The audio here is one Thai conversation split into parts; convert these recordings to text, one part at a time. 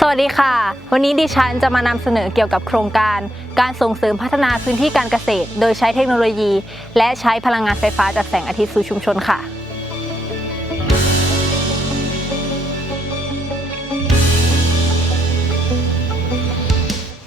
สวัสดีค่ะ วันนี้ดิฉันจะมานำเสนอเกี่ยวกับโครงการ การส่งเสริมพัฒนาพื้นที่การเกษตร โดยใช้เทคโนโลยี และใช้พลังงานไฟฟ้าจากแสงอาทิตย์สู่ชุมชนค่ะ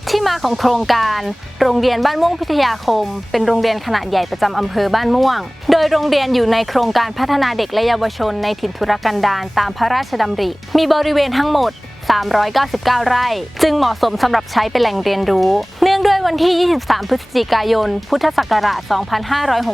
ที่มาของโครงการ โรงเรียนบ้านม่วงพิทยาคม เป็นโรงเรียนขนาดใหญ่ประจำอำเภอบ้านม่วง โดยโรงเรียนอยู่ในโครงการพัฒนาเด็กและเยาวชนในถิ่นทุรกันดารตามพระราชดำริ มีบริเวณทั้งหมด 399 ไร่ จึงเหมาะสมสำหรับใช้เป็นแหล่งเรียนรู้ เนื่องด้วยวันที่ 23 พฤศจิกายน พุทธศักราช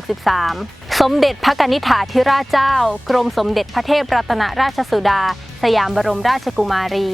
2563 สมเด็จพระกนิษฐาธิราชเจ้า กรมสมเด็จพระเทพรัตนราชสุดา สยามบรมราชกุมารี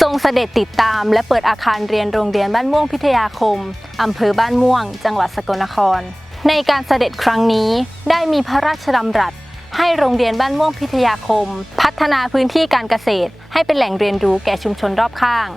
ทรงเสด็จติดตาม และเปิดอาคารเรียนโรงเรียนบ้านม่วงพิทยาคมอำเภอบ้านม่วง จังหวัดสกลนคร ในการเสด็จครั้งนี้ได้มีพระราชดำรัส ให้โรงเรียนบ้านม่วงพิทยาคม พัฒนาพื้นที่การเกษตร ให้เป็นแหล่งเรียนรู้แก่ชุมชนรอบข้าง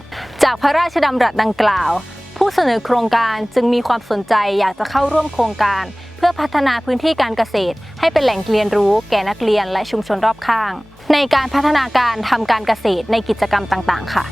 จากพระราชดำรัสดังกล่าว ผู้เสนอโครงการจึงมีความสนใจอยากจะเข้าร่วมโครงการ เพื่อพัฒนาพื้นที่การเกษตร ให้เป็นแหล่งเรียนรู้แก่นักเรียนและชุมชนรอบข้าง ในการพัฒนาการทำการเกษตรในกิจกรรมต่าง ๆ ค่ะ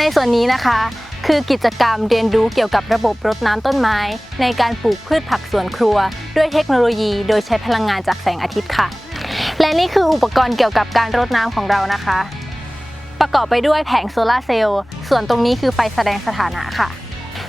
ในส่วนนี้นะคะ คือกิจกรรมเรียนรู้เกี่ยวกับระบบรดน้ำต้นไม้ ในการปลูกพืชผักสวนครัว ด้วยเทคโนโลยีโดยใช้พลังงานจากแสงอาทิตย์ค่ะ และนี่คืออุปกรณ์เกี่ยวกับการรดน้ำของเรานะคะ ประกอบไปด้วยแผงโซลาร์เซลล์ส่วนตรงนี้คือไฟแสดงสถานะค่ะ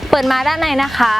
เปิดมาด้านในนะคะ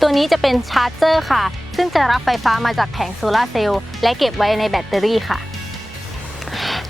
ตัวนี้จะเป็นชาร์จเจอร์ค่ะ ซึ่งจะรับไฟฟ้ามาจากแผงโซลาร์เซลล์และเก็บไว้ในแบตเตอรี่ค่ะ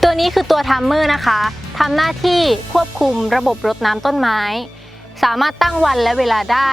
ตัวนี้คือตัวทัมเมอร์นะคะทำหน้าที่ควบคุมระบบรดน้ำต้นไม้ สามารถตั้งวันและเวลาได้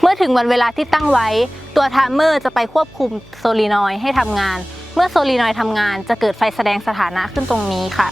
เมื่อถึงวันเวลาที่ตั้งไว้ ตัวทัมเมอร์จะไปควบคุมโซลีนอยให้ทำงาน เมื่อโซลีนอยทำงานจะเกิดไฟแสดงสถานะขึ้นตรงนี้ค่ะ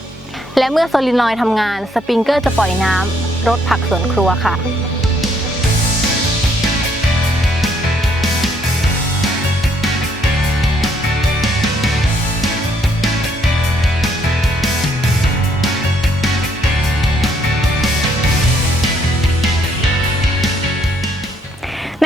และเมื่อโซลีนอยทำงานสปริงเกอร์จะปล่อยน้ำรดผักสวนครัวค่ะ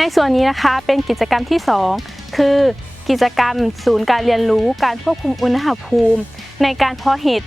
ในส่วนนี้นะคะเป็นกิจกรรมที่ 2 คือกิจกรรมศูนย์การเรียนรู้การควบคุมอุณหภูมิ ในการเพาะเห็ด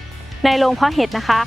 ในโรงเพาะเห็ดนะคะ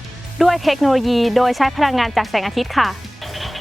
ด้วยเทคโนโลยีโดยใช้พลังงานจากแสงอาทิตย์ค่ะ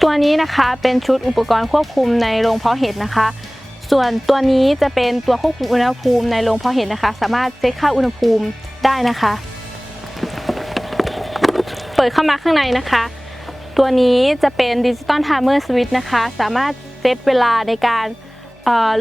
ตัวนี้นะคะเป็นชุดอุปกรณ์ควบคุมในโรงเพาะเห็ดนะคะ ส่วนตัวนี้จะเป็นตัวควบคุมอุณหภูมิในโรงเพาะเห็ดนะคะ สามารถเช็คค่าอุณหภูมิได้นะคะ เปิดเข้ามาข้างในนะคะ ตัวนี้จะเป็นดิจิตอลไทม์เมอร์สวิตช์นะคะ สามารถ ซตเวลาในการ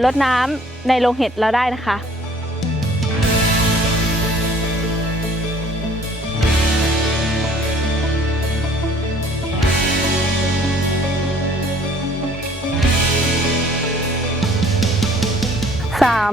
ลดน้ำในโรงเห็ดเราได้นะคะ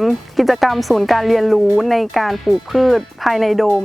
3. กิจกรรมศูนย์การเรียนรู้ในการปลูกพืชภายในโดม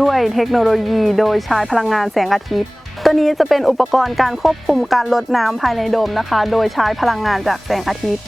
ด้วยเทคโนโลยีโดยใช้พลังงานแสงอาทิตย์ ตัวนี้จะเป็นอุปกรณ์การควบคุมการลดน้ำภายในโดมนะคะ โดยใช้พลังงานจากแสงอาทิตย์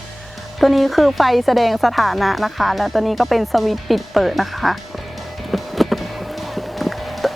ตัวนี้คือไฟแสดงสถานะนะคะ และตัวนี้ก็เป็นสวิตช์ปิดเปิดนะคะ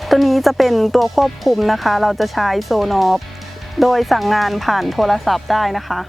ตัวนี้จะเป็นตัวควบคุมนะคะ เราจะใช้โซนอฟโดยสั่งงานผ่านโทรศัพท์ได้นะคะ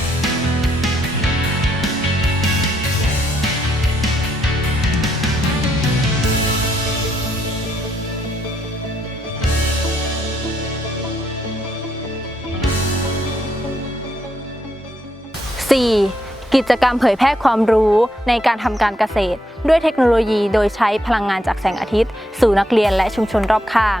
4. กิจกรรมเผยแพร่ความรู้ในการทำการเกษตร ด้วยเทคโนโลยีโดยใช้พลังงานจากแสงอาทิตย์ สู่นักเรียนและชุมชนรอบข้าง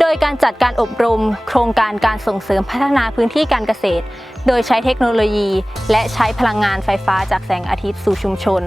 โดยการจัดการอบรม โครงการการส่งเสริมพัฒนาพื้นที่การเกษตร โดยใช้เทคโนโลยี และใช้พลังงานไฟฟ้าจากแสงอาทิตย์สู่ชุมชน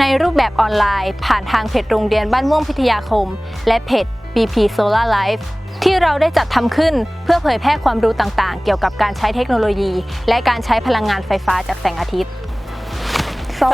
ในรูปแบบออนไลน์ ผ่านทางเพจโรงเรียนบ้านม่วงพิทยาคม และเพจ BP Solar Life ที่เราได้จัดทำขึ้นเพื่อเผยแพร่ความรู้ต่างๆ เกี่ยวกับการใช้เทคโนโลยี และการใช้พลังงานไฟฟ้าจากแสงอาทิตย์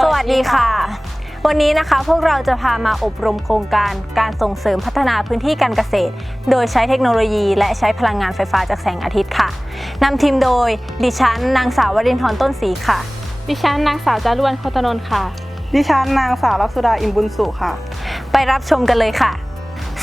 สวัสดีค่ะ วันนี้นะคะพวกเราจะพามาอบรมโครงการการส่งเสริมพัฒนาพื้นที่การเกษตร โดยใช้เทคโนโลยี และใช้พลังงานไฟฟ้าจากแสงอาทิตย์ค่ะนำทีมโดยดิฉันนางสาววรินทร์ต้นศรีค่ะ ดิฉันนางสาวจารวนโคตนนท์ค่ะ ดิฉันนางสาวลักษดาอิมบุญสุค่ะ ไปรับชมกันเลยค่ะโ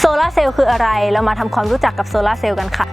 ซลาร์เซลล์คืออะไร เรามาทำความรู้จักกับโซลาร์เซลล์กันค่ะ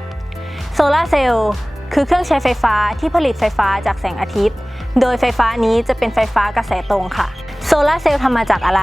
โซลาร์เซลล์คือเครื่องใช้ไฟฟ้าที่ผลิตไฟฟ้าจากแสงอาทิตย์ โดยไฟฟ้านี้จะเป็นไฟฟ้ากระแสตรงค่ะ โซลาร์เซลล์ทำมาจากอะไร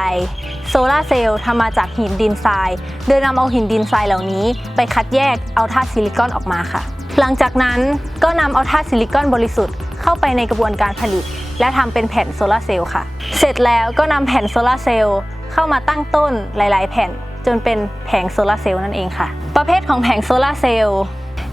โซลาร์เซลล์ทำมาจากหินดินทราย โดยนำเอาหินดินทรายเหล่านี้ ไปคัดแยกเอาธาตุซิลิคอนออกมาค่ะ หลังจากนั้นก็นำเอาธาตุซิลิคอนบริสุทธิ์เข้าไปในกระบวนการผลิต และทำเป็นแผ่นโซลาร์เซลล์ค่ะ เสร็จแล้วก็นำแผ่นโซลาร์เซลล์เข้ามาตั้งต้นหลาย ๆ แผ่น จนเป็นแผงโซลาร์เซลล์นั่นเองค่ะ ประเภทของแผงโซลาร์เซลล์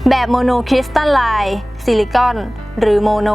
แบบโมโนคริสตัลไลน์ซิลิคอน หรือโมโน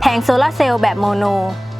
แผงโซลาร์เซลล์แบบโมโน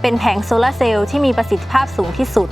เป็นแผงโซลาร์เซลล์ที่มีประสิทธิภาพสูงที่สุด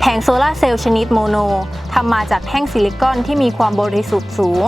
แผงโซลาร์เซลล์ชนิดโมโนทำมาจากแท่งซิลิคอนที่มีความบริสุทธิ์สูง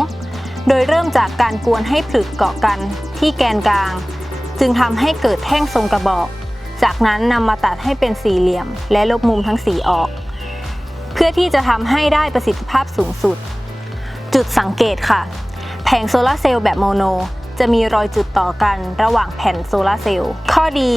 โดยเริ่มจากการกวนให้ผลึกเกาะกันที่แกนกลาง จึงทำให้เกิดแท่งทรงกระบอก จากนั้นนำมาตัดให้เป็นสี่เหลี่ยม และลบมุมทั้งสีออก พื่อที่จะทำให้ได้ประสิทธิภาพสูงสุด จุดสังเกตค่ะ แผงโซลาร์เซลล์แบบโมโน จะมีรอยจุดต่อกันระหว่างแผ่นโซลาร์เซลล์ข้อดี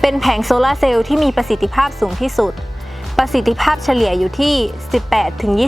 เป็นแผงโซลาร์เซลล์ที่มีประสิทธิภาพสูงที่สุด ประสิทธิภาพเฉลี่ยอยู่ที่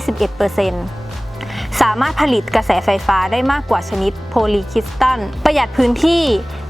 18-21%สามารถผลิตกระแสไฟฟ้าได้มากกว่าชนิดโพลีคริสตัลประหยัดพื้นที่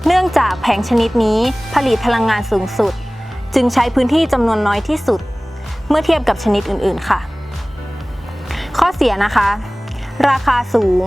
เนื่องจากแผงชนิดนี้ผลิตพลังงานสูงสุด จึงใช้พื้นที่จำนวนน้อยที่สุด เมื่อเทียบกับชนิดอื่นๆค่ะ ข้อเสียนะคะ ราคาสูง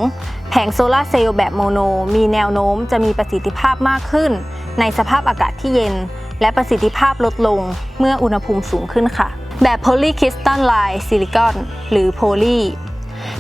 แผงโซลาร์เซลล์แบบโมโน มีแนวโน้มจะมีประสิทธิภาพมากขึ้น ในสภาพอากาศที่เย็น และประสิทธิภาพลดลงเมื่ออุณหภูมิสูงขึ้นค่ะ แบบโพลีคริสตัลไลน์ซิลิคอนหรือโพลี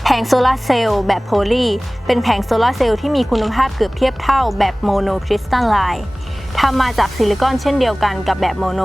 แผงโซลาร์เซลล์แบบโพลีเป็นแผงโซลาร์เซลล์ที่มีคุณภาพเกือบเทียบเท่าแบบโมโนคริสตัลไลน์ทำมาจากซิลิคอนเช่นเดียวกันกับแบบโมโน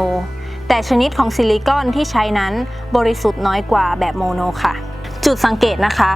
แต่ชนิดของซิลิคอนที่ใช้นั้นบริสุทธิ์น้อยกว่าแบบโมโนค่ะ จุดสังเกตนะคะ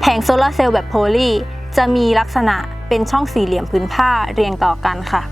แผงโซลาร์เซลล์แบบโพลีจะมีลักษณะเป็นช่องสี่เหลี่ยมพื้นผ้าเรียงต่อกันค่ะ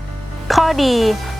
ข้อดี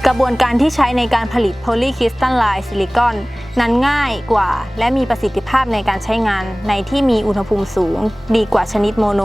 กระบวนการที่ใช้ในการผลิตโพลีคริสตัลไลน์ซิลิคอนนั้นง่ายกว่า และมีประสิทธิภาพในการใช้งานในที่มีอุณหภูมิสูง ดีกว่าชนิดโมโน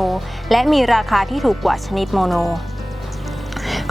และมีราคาที่ถูกกว่าชนิดโมโน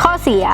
ข้อเสีย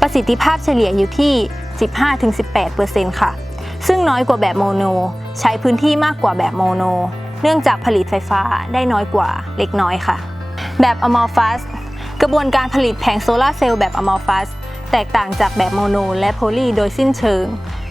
ประสิทธิภาพเฉลี่ยอยู่ที่ 15-18%ค่ะ ซึ่งน้อยกว่าแบบโมโน ใช้พื้นที่มากกว่าแบบโมโน เนื่องจากผลิตไฟฟ้าได้น้อยกว่าเล็กน้อยค่ะ แบบอมอร์ฟัสกระบวนการผลิตแผงโซลาร์เซลล์แบบอมอร์ฟัสแตกต่างจากแบบโมโน และโพลีโดยสิ้นเชิง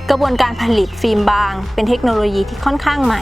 กระบวนการผลิตฟิล์มบาง เป็นเทคโนโลยีที่ค่อนข้างใหม่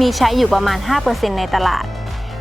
มีใช้อยู่ประมาณ 5%ในตลาด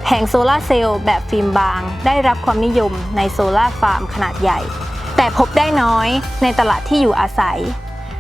แผงโซลาร์เซลล์แบบฟิล์มบาง ได้รับความนิยมในโซลาร์ฟาร์มขนาดใหญ่ แต่พบได้น้อยในตลาดที่อยู่อาศัย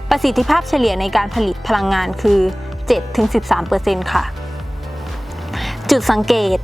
ประสิทธิภาพเฉลี่ยในการผลิตพลังงานคือ 7-13%ค่ะ จุดสังเกต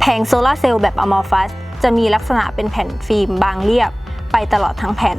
แผงโซลาร์เซลล์แบบอมอร์ฟัสจะมีลักษณะเป็นแผ่นฟิล์มบางเรียบไปตลอดทั้งแผ่น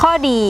ข้อดี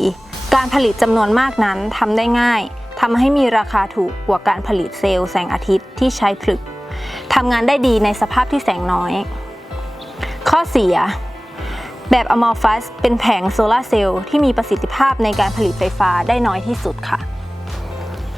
การผลิตจำนวนมากนั้นทำได้ง่ายทำให้มีราคาถูกกว่าการผลิตเซลล์แสงอาทิตย์ที่ใช้ผลึกทำงานได้ดีในสภาพที่แสงน้อย ข้อเสีย แบบอมอร์ฟัสเป็นแผงโซลาร์เซลล์ที่มีประสิทธิภาพในการผลิตไฟฟ้าได้น้อยที่สุดค่ะ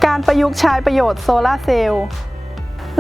การประยุกต์ใช้ประโยชน์โซลาร์เซลล์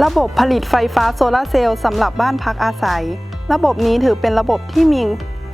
ระบบผลิตไฟฟ้าโซลาร์เซลล์สำหรับบ้านพักอาศัย ระบบนี้ถือเป็นระบบที่มี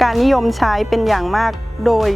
การนิยมใช้เป็นอย่างมาก โดย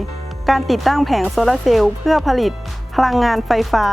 การติดตั้งแผงโซลาร์เซลล์เพื่อผลิตพลังงานไฟฟ้า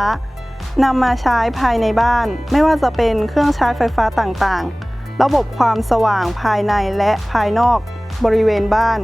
นำมาใช้ภายในบ้าน ไม่ว่าจะเป็นเครื่องใช้ไฟฟ้าต่างๆ ระบบความสว่างภายในและภายนอก บริเวณบ้าน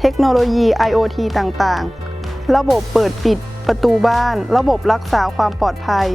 เทคโนโลยี IoT ต่างๆ ระบบเปิดปิดประตูบ้าน ระบบรักษาความปลอดภัย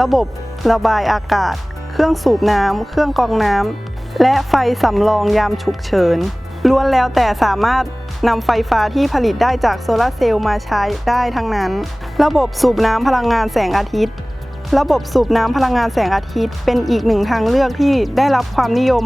ระบบระบายอากาศ เครื่องสูบน้ำ เครื่องกรองน้ำ และไฟสำรองยามฉุกเฉิน ล้วนแล้วแต่สามารถนำไฟฟ้าที่ผลิตได้จากโซลาร์เซลล์มาใช้ได้ทั้งนั้น ระบบสูบน้ำพลังงานแสงอาทิตย์ ระบบสูบน้ำพลังงานแสงอาทิตย์ เป็นอีกหนึ่งทางเลือกที่ได้รับความนิยม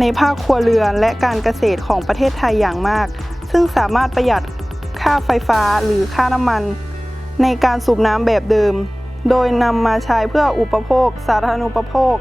ในภาคครัวเรือนและการเกษตรของประเทศไทยอย่างมาก ซึ่งสามารถประหยัดค่าไฟฟ้าหรือค่าน้ำมัน ในการสูบน้ำแบบเดิม โดยนำมาใช้เพื่ออุปโภค สาธารณูปโภค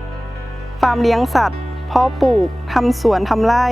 ฟาร์มเลี้ยงสัตว์ เพาะปลูกทำสวนทำไร่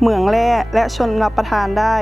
เหมืองแร่และชนรับประทานได้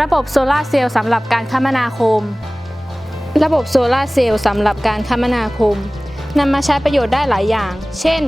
ระบบโซลาร์เซลล์สำหรับการคมนาคม ระบบโซลาร์เซลล์สำหรับการคมนาคมนำมาใช้ประโยชน์ได้หลายอย่าง เช่น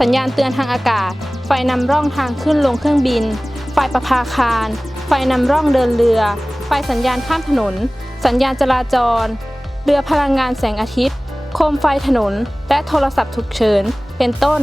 สัญญาณเตือนทางอากาศ ไฟนำร่องทางขึ้นลงเครื่องบิน ไฟประภาคาร ไฟนำร่องเดินเรือ ไฟสัญญาณข้ามถนน สัญญาณจราจร เรือพลังงานแสงอาทิตย์ โคมไฟถนน และโทรศัพท์ฉุกเฉิน เป็นต้น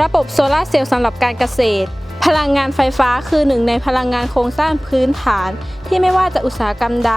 ระบบโซลาเซลล์สำหรับการเกษตร พลังงานไฟฟ้าคือหนึ่งในพลังงานโครงสร้างพื้นฐาน ที่ไม่ว่าจะอุตสาหกรรมใด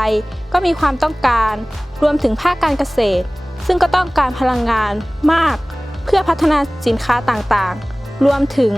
ก็มีความต้องการ รวมถึงภาคการเกษตร ซึ่งก็ต้องการพลังงานมาก เพื่อพัฒนาสินค้าต่างๆ รวมถึง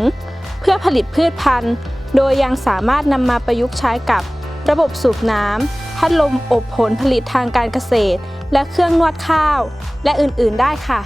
เพื่อผลิตพืชพันธุ์ โดยยังสามารถนำมาประยุกต์ใช้กับระบบสูบน้ำพัดลมอบผลผลิตทางการเกษตร และเครื่องนวดข้าว และอื่นๆได้ค่ะ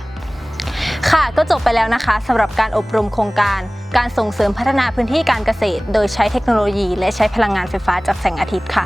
ค่ะก็จบไปแล้วนะคะสำหรับการอบรมโครงการ การส่งเสริมพัฒนาพื้นที่การเกษตร โดยใช้เทคโนโลยี และใช้พลังงานไฟฟ้าจากแสงอาทิตย์ค่ะ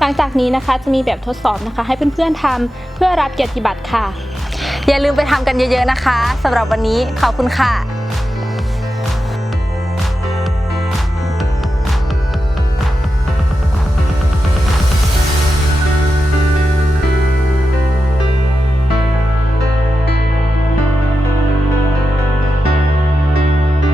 หลังจากนี้นะคะจะมีแบบทดสอบนะคะ ให้เพื่อนๆทำเพื่อรับเกียรติบัตรค่ะ อย่าลืมไปทำกันเยอะๆนะคะสำหรับวันนี้ขอบคุณค่ะ